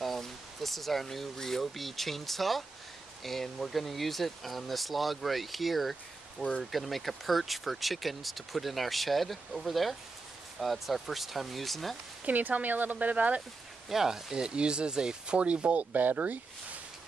Um, this is our new Ryobi chainsaw and we're going to use it on this log right here. We're going to make a perch for chickens to put in our shed over there. Uh, it's our first time using it. Can you tell me a little bit about it? Yeah, it uses a 40 volt battery.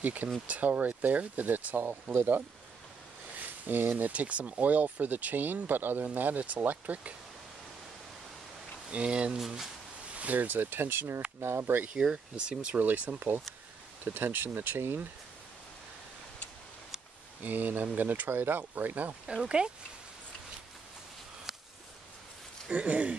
You can tell right there that it's all lit up. And it takes some oil for the chain, but other than that it's electric. And there's a tensioner knob right here. It seems really simple to tension the chain. And I'm going to try it out right now. Okay.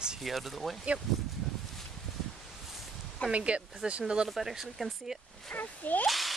Is he out of the way? Yep. Let me get positioned a little better so we can see it. I see it.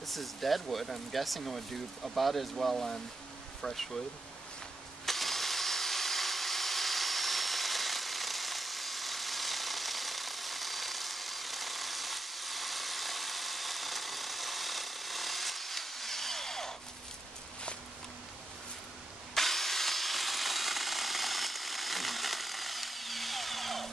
This is dead wood. I'm guessing it would do about as well on fresh wood.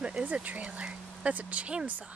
That is a trailer. That's a chainsaw.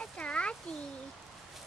That's Daddy.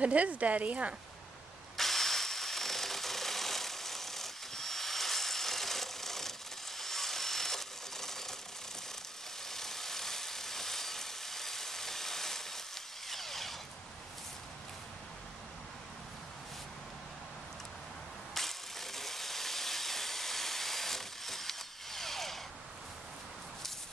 It is Daddy, huh?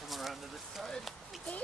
come around to this side.